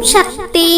ஓம் சக்தி.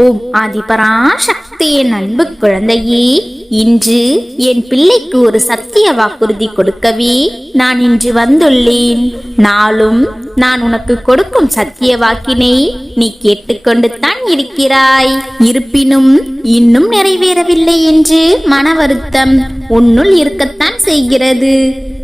ஓம் ஆதிபராசக்தி சக்தியின் அன்பு குழந்தையே. இன்று என் பிள்ளைக்கு ஒரு சத்திய வாக்குறுதி கொடுக்கவே நான் இன்று வந்துள்ளேன். நாளும் நான் உனக்கு கொடுக்கும் சத்திய வாக்கினை நீ கேட்டுக்கொண்டு தான் இருக்கிறாய். இருப்பினும் இன்னும் நிறைவேறவில்லை என்று மன வருத்தம் உன்னுள் இருக்கத்தான் செய்கிறது.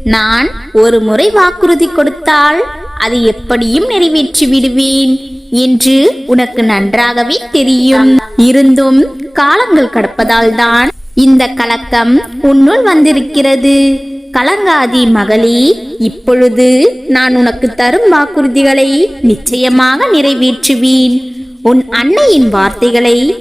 நான் ஒரு முறை வாக்குறுதி கொடுத்தால் அது எப்படியும் நிறைவேற்றி விடுவேன் என்று உனக்கு நன்றாகவே தெரியும். இருந்தும் காலங்கள் கடப்பதால் தான் இந்த கலக்கம் உன்னுள் வந்திருக்கிறது. கலங்காதி மகளே இப்பொழுது நான் உனக்கு தரும் வாக்குறுதிகளை நிச்சயமாக நிறைவேற்றுவேன். உன் அன்னையின் வார்த்தைகளை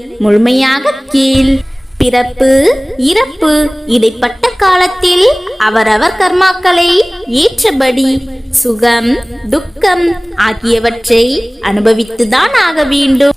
முழுமையாக கேள். பிறப்பு இறப்பு இடைப்பட்ட காலத்தில் அவரவர் கர்மாக்களை ஏற்றபடி சுகம் துக்கம் ஆகியவற்றை அனுபவித்துதான் ஆக வேண்டும்.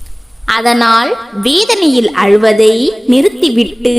அதனால் வேதனையில் அழுவதை நிறுத்திவிட்டு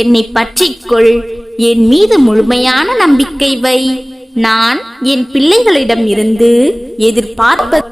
என்னை பற்றிக்கொள். என் மீது முழுமையான நம்பிக்கை வை. நான் என் பிள்ளைகளிடம் இருந்து எதிர்பார்ப்பது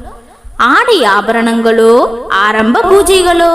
ஆடை ஆபரணங்களோ ஆரம்ப பூஜைகளோ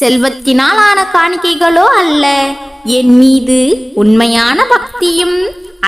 செல்வத்தினால் ஆன காணிக்கைகளோ அல்ல. என் மீது உண்மையான பக்தியும்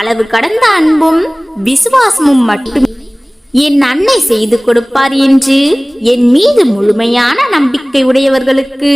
அளவு கடந்த அன்பும் விசுவாசமும் மட்டும் என் அன்னை செய்து கொடுப்பார் என்று என் மீது முழுமையான நம்பிக்கை உடையவர்களுக்கு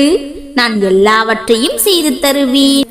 நான் எல்லாவற்றையும் செய்து தருவேன்.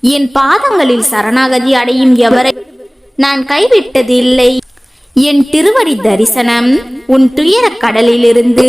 என் பாதங்களில் சரணாகதி அடையும் எவரை நான் கைவிட்டதில்லை. என் திருவடி தரிசனம் உன் துயரக் கடலிலிருந்து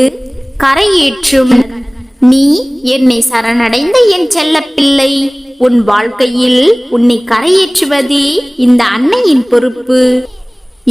கரையேற்றும். நீ என்னை சரணடைந்த என் செல்லப்பிள்ளை உன் வாழ்க்கையில் உன்னை கரையேற்றுவதே இந்த அன்னையின் பொறுப்பு.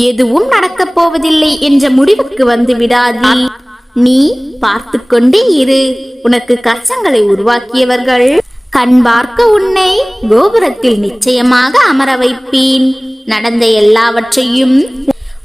எதுவும் நடக்கப் போவதில்லை என்ற முடிவுக்கு வந்து விடாதீ. நீ பார்த்து கொண்டே இரு. உனக்கு கஷ்டங்களை உருவாக்கியவர்கள் கண் பார்க்க உன்னை கோபுரத்தில் நிச்சயமாக அமர வைப்பேன். நடந்த எல்லாவற்றையும்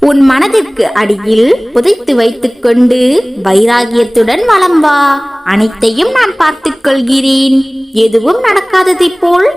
உன் மனதிற்கு அடியில் புதைத்து வைத்துக் கொண்டு வைராகியத்துடன் வலம் வா. அனைத்தையும் நான் பார்த்துக் கொள்கிறேன். எதுவும் நடக்காததை போல்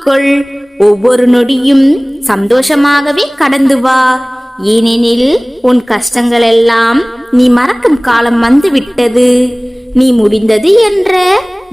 காட்டிக்கொள் ஒவ்வொரு நொடியும் சந்தோஷமாகவே கடந்து வா. ஏனெனில் உன் கஷ்டங்கள் எல்லாம் நீ மறக்கும் காலம் வந்துவிட்டது. நீ முடிந்தது என்ற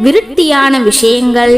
விருத்தியான விஷயங்கள்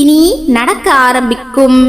இனி நடக்க ஆரம்பிக்கும்.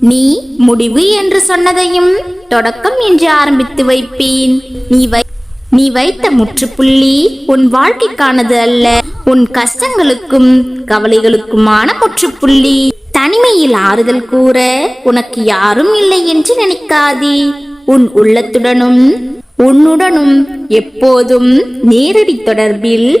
நீ முடிவு என்று சொன்னதையும் தொடக்கம் என்று ஆரம்பித்து வைப்பேன். நீ வை நீ வைத்த முற்றுப்புள்ளி உன் வாழ்க்கைக்கானது அல்ல. உன் கஷ்டங்களுக்கும் கவலைகளுக்குமான முற்றுப்புள்ளி. தனிமையில் ஆறுதல் கூற உனக்கு யாரும் இல்லை என்று நினைக்காதே. உன் உள்ளத்துடனும் உன்னுடனும் எப்போதும் நேரடி தொடர்பில்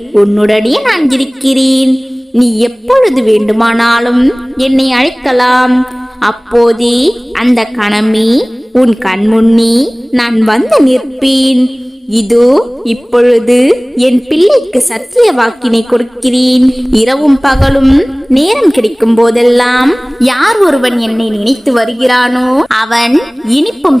உன்னுடனே நான் இருக்கிறேன். நீ எப்பொழுது வேண்டுமானாலும் என்னை அழைக்கலாம். அப்போதே அந்த கணமே உன் கண்முன்னே நான் வந்து நிற்பேன். இதோ இப்பொழுது என் பிள்ளைக்கு சத்திய வாக்கினை கொடுக்கிறேன். இரவும் பகலும் நேரம் கிடைக்கும் போதெல்லாம் யார் ஒருவன் என்னை நினைத்து வருகிறானோ அவன் இனிப்பும்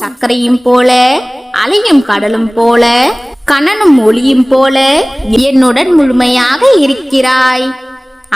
சர்க்கரையும் போல அலையும் கடலும் போல கணனும் ஒளியும் போல என்னுடன் முழுமையாக இருக்கிறாய்.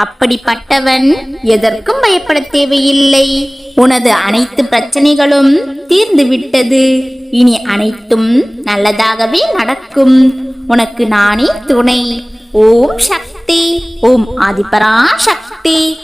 அப்படிப்பட்டவன் எதற்கும் பயப்பட தேவையில்லை. உனது அனைத்து பிரச்சனைகளும் தீர்ந்து விட்டது இனி அனைத்தும் நல்லதாகவே நடக்கும். உனக்கு நானே துணை. ஓம் சக்தி. ஓம் ஆதிபரா சக்தி